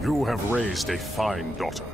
You have raised a fine daughter.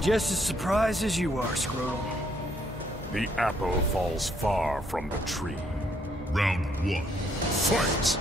Just as surprised as you are, Scrotal. The apple falls far from the tree. Round one. Fight!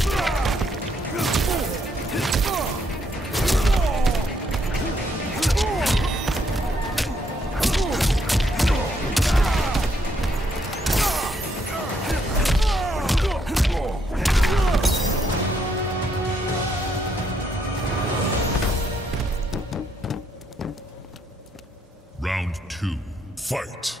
Two. Fight!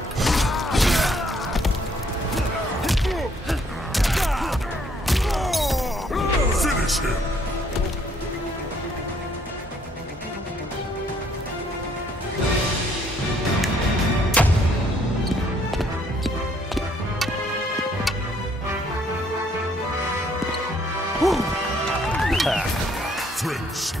Friendship.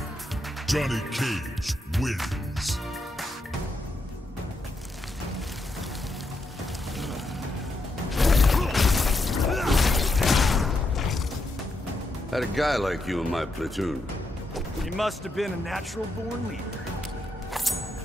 Johnny Cage wins. Had a guy like you in my platoon. You must have been a natural born leader.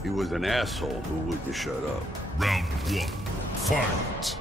He was an asshole who wouldn't shut up. Round one. Fight!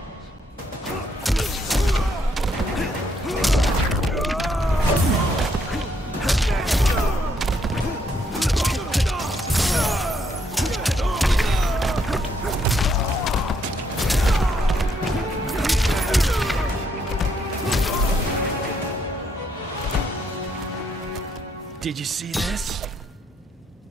Did you see this?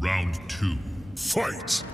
Round two. Fight!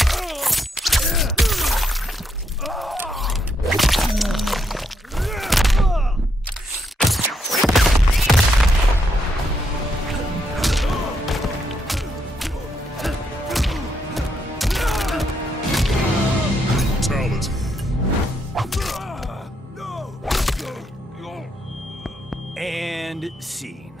And scene.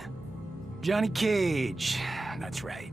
Johnny Cage. That's right.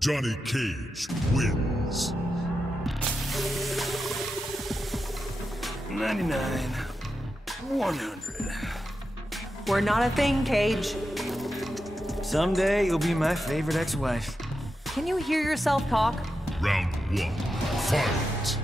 Johnny Cage wins. 99. 100. We're not a thing, Cage. Someday you'll be my favorite ex-wife. Can you hear yourself talk? Round one. Fight!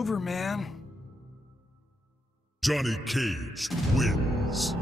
Over, man. Johnny Cage wins.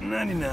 99.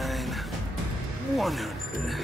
100.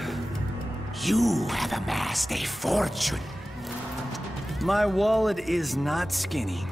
You have amassed a fortune. My wallet is not skinny.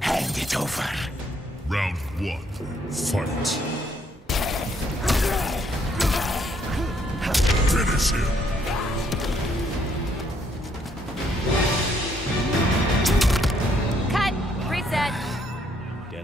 Hand it over. Round one. Fight. Finish him.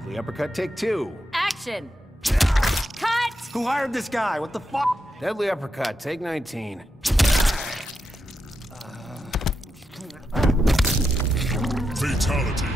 The uppercut, take two. Action! Cut! Who hired this guy? What the fuck? Deadly uppercut, take 19. Fatality.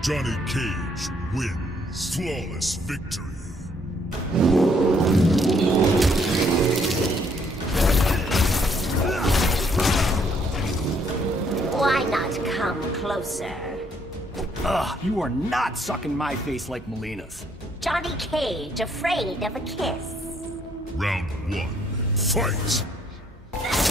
Johnny Cage wins. Flawless victory. Why not come closer? Ugh, you are not sucking my face like Mileena's. Johnny Cage afraid of a kiss. Round one, fight!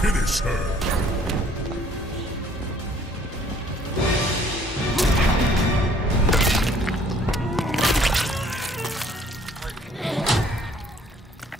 Finish her!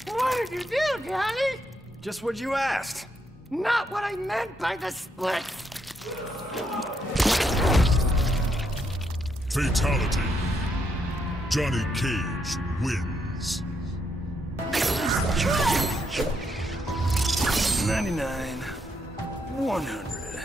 What did you do, Johnny? Just what you asked. Not what I meant by the splits. Fatality. Johnny Cage wins. 99. 100.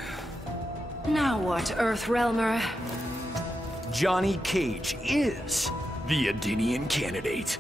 Now what, Earthrealmer? Johnny Cage is the Edenian candidate.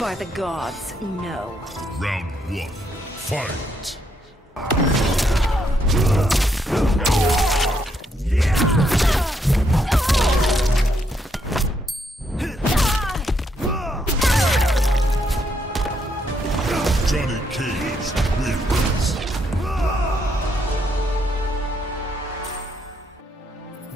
By the gods, no. Round one, fight!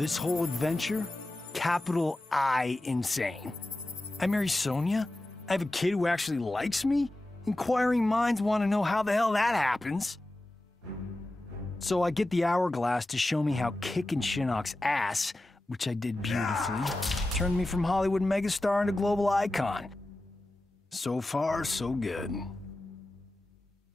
This whole adventure, capital I insane. I marry Sonya? I have a kid who actually likes me? Inquiring minds want to know how the hell that happens. So I get the hourglass to show me how kicking Shinnok's ass, which I did beautifully, turned me from Hollywood megastar into global icon. So far, so good.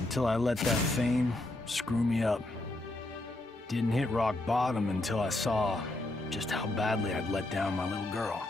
Until I let that fame screw me up. Didn't hit rock bottom until I saw just how badly I'd let down my little girl.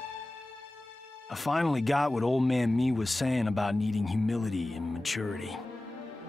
I finally got what old man me was saying about needing humility and maturity.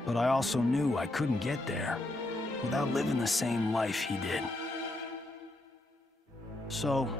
But I also knew I couldn't get there without living the same life he did. So,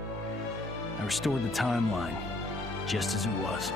I restored the timeline just as it was.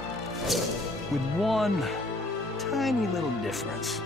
With one tiny little difference.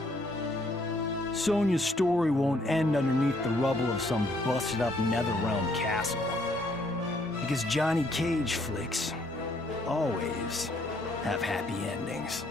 Sonya's story won't end underneath the rubble of some busted up Netherrealm castle. Because Johnny Cage flicks always have happy endings.